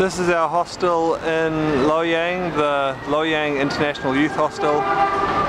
This is our hostel in Luoyang, the Luoyang International Youth Hostel.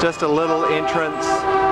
Just a little entrance.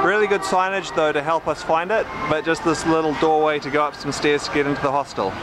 Really good signage though to help us find it, but just this little doorway to go up some stairs to get into the hostel.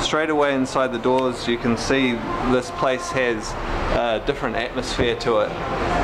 Straight away inside the doors you can see this place has a different atmosphere to it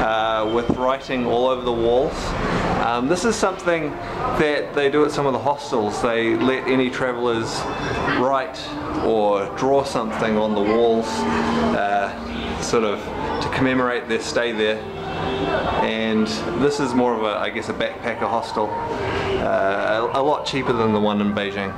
uh, with writing all over the walls. Um, this is something that they do at some of the hostels. They let any travellers write or draw something on the walls uh, sort of to commemorate their stay there. And this is more of a I guess a backpacker hostel uh, a, a lot cheaper than the one in Beijing.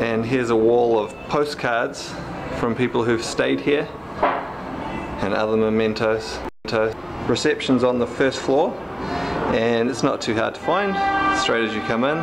And here's a wall of postcards from people who've stayed here and other mementos reception's on the first floor and it's not too hard to find straight as you come in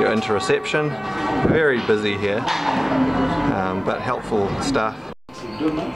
you're into reception very busy here um, but helpful staff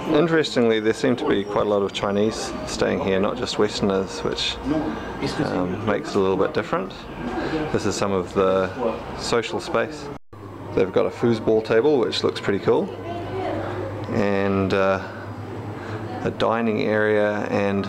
Interestingly, there seem to be quite a lot of Chinese staying here, not just Westerners, which um, makes it a little bit different. This is some of the social space. They've got a foosball table, which looks pretty cool, and uh, a dining area and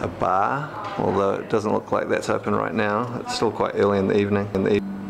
a bar, although it doesn't look like that's open right now. It's still quite early in the evening.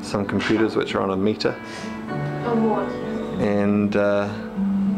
Some computers which are on a meter. And uh,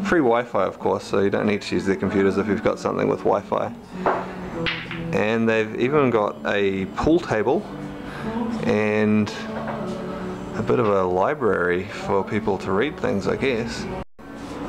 free Wi-Fi of course, so you don't need to use their computers if you've got something with Wi-Fi. And they've even got a pool table and a bit of a library for people to read things I guess.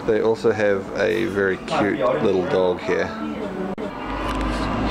They also have a very cute little dog here.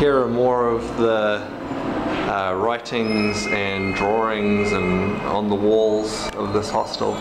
Here are more of the uh, writings and drawings and on the walls of this hostel.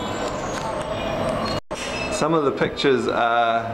Some of the pictures are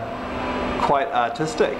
quite artistic.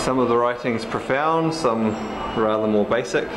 Some of the writings profound, some rather more basic.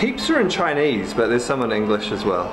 Heaps are in Chinese, but there's some in English as well.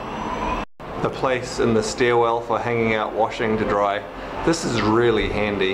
The place in the stairwell for hanging out washing to dry. This is really handy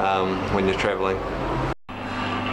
um, when you're traveling.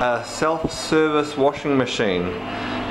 A self-service washing machine.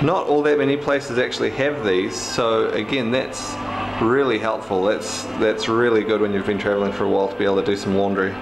Not all that many places actually have these, so again that's really helpful. That's, that's really good when you've been traveling for a while to be able to do some laundry.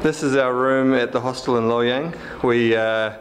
This is our room at the hostel in Luoyang. We uh,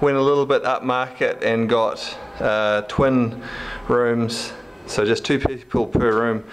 went a little bit upmarket and got uh, twin rooms, so just two people per room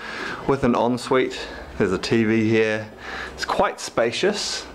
with an ensuite. There's a TV here. It's quite spacious.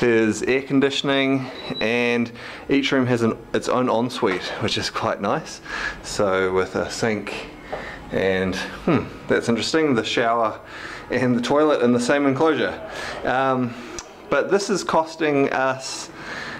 There's air conditioning and each room has an, its own ensuite, which is quite nice. So with a sink and hmm, that's interesting, the shower and the toilet in the same enclosure. Um, but this is costing us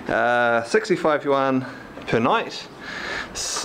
uh, 65 yuan per night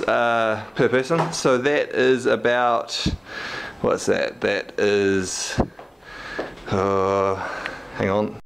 uh, per person so that is about what's that that is uh, hang on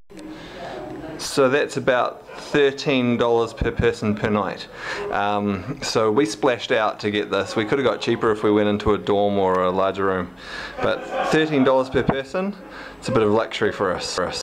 so that's about $13 per person per night. Um, so we splashed out to get this. We could have got cheaper if we went into a dorm or a larger room. But $13 per person, it's a bit of luxury for us. For us.